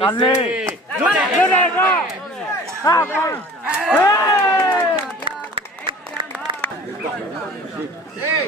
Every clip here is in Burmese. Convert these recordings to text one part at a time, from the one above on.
ဒါလေးလွတ်တယ်လွတ်တယ်ကောဟာကောဟေး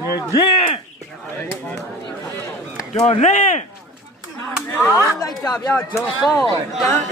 ငယ်ချင်းကျော်လင်းလိုက်ကြဗျာဂျွန်စောတန်း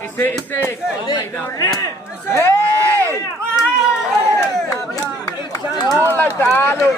အေးစေးအေးစေးကောင်းလိုက်တာလင်းဟေးကြဗျာအိတ်ချမ်း ဟောလိုက်တာလို့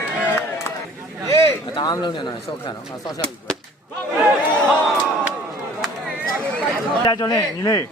မတားမလုံးနဲ့တော့ရှော့ခတ်တော့အဆော့ရှော့ပြီကြာကျော်လင်းညီလေး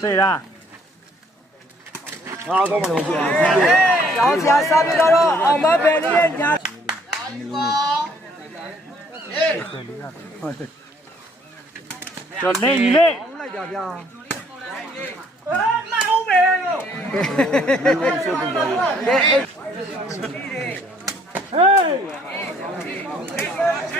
စေးလားကျောင်းဆရာစားပြတော့အောင်မဘယ်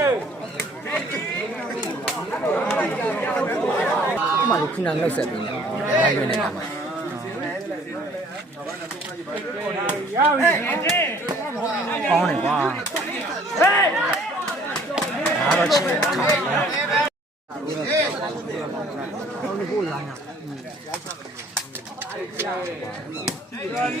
လေး ရဲ့ညာကျော်လင်းညီလေးလိုက်ကြဗျာဒီမှာခုနလောက်ဆက်ပြီးနေဘာလို့လဲကမှာကောင်းတယ်ကွာဟေးဒါတော့ချစ်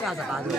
ကြာစကားတွေ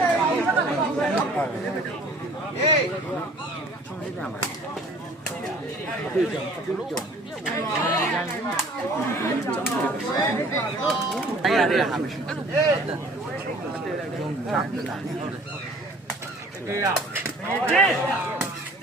အဲ့ရတဲ့ဟာမရှိကျ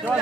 ော်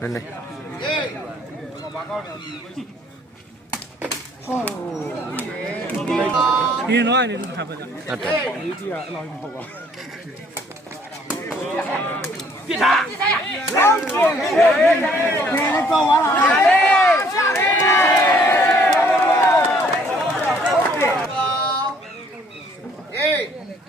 လင်းနည်းနည်း ဒီတော့အနေနဲ့ထားပါကြဟုတ်တယ်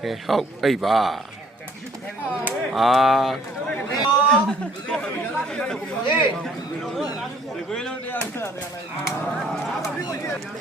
ကဲဟုတ်အိပ်ပါအာ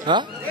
ဟမ်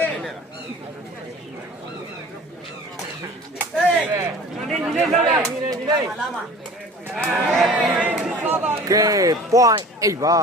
ကဲ point အိပ်ပါ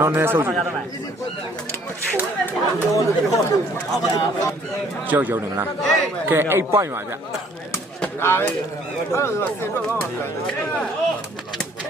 နော်နဲဆုပ်ကြည့်ကြောက်ကြောက်နေမလားကဲအိပ် point ပါဗျ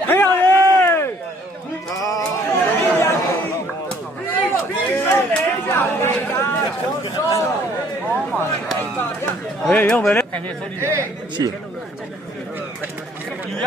ဟေးရ လေဟေးရုံပဲလေရှိရ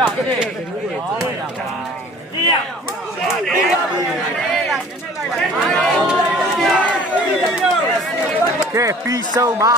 ကဲပြီးဆုံးပါ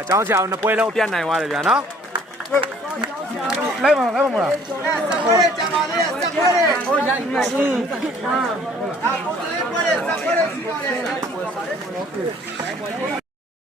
အကြောင်းချောင်းနှစ်ပွဲလုံးအပြတ်နိုင်သွားတယ်ဗျာနော်လိုက်ပါလိုက်ပါမလားဟိုရင်းနေရှင်